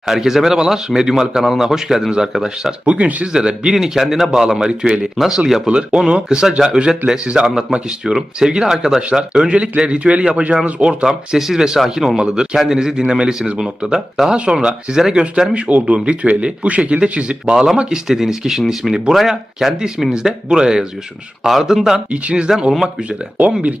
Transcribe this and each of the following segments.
Herkese merhabalar. Medium Alp kanalına hoş geldiniz arkadaşlar. Bugün sizlere birini kendine bağlama ritüeli nasıl yapılır onu kısaca özetle size anlatmak istiyorum. Sevgili arkadaşlar, öncelikle ritüeli yapacağınız ortam sessiz ve sakin olmalıdır. Kendinizi dinlemelisiniz bu noktada. Daha sonra sizlere göstermiş olduğum ritüeli bu şekilde çizip bağlamak istediğiniz kişinin ismini buraya, kendi isminizi de buraya yazıyorsunuz. Ardından içinizden olmak üzere 11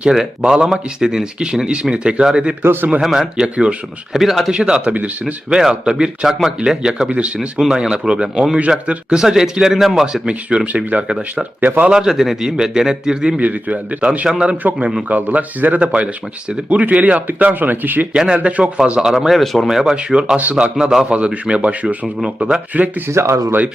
kere bağlamak istediğiniz kişinin ismini tekrar edip tılsımı hemen yakıyorsunuz. Bir ateşe de atabilirsiniz veyahut da bir çakmak ile yakabilirsiniz. Bundan yana problem olmayacaktır. Kısaca etkilerinden bahsetmek istiyorum sevgili arkadaşlar. Defalarca denediğim ve denettirdiğim bir ritüeldir. Danışanlarım çok memnun kaldılar. Sizlere de paylaşmak istedim. Bu ritüeli yaptıktan sonra kişi genelde çok fazla aramaya ve sormaya başlıyor. Aslında aklına daha fazla düşmeye başlıyorsunuz bu noktada. Sürekli sizi arzulayıp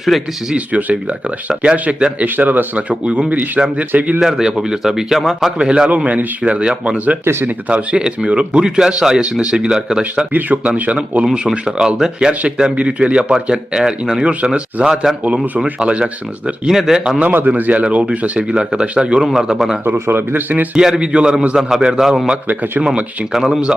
sürekli sizi istiyor sevgili arkadaşlar. Gerçekten eşler arasına çok uygun bir işlemdir. Sevgililer de yapabilir tabii ki ama hak ve helal olmayan ilişkilerde yapmanızı kesinlikle tavsiye etmiyorum. Bu ritüel sayesinde sevgili arkadaşlar birçok danışanım olumlu sonuçlar aldı. Gerçekten bir ritüeli yaparken eğer inanıyorsanız zaten olumlu sonuç alacaksınızdır. Yine de anlamadığınız yerler olduysa sevgili arkadaşlar yorumlarda bana soru sorabilirsiniz. Diğer videolarımızdan haberdar olmak ve kaçırmamak için kanalımıza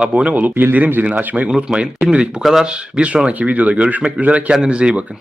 abone olup bildirim zilini açmayı unutmayın. Şimdilik bu kadar. Bir sonraki videoda görüşmek üzere. Kendinize iyi bakın.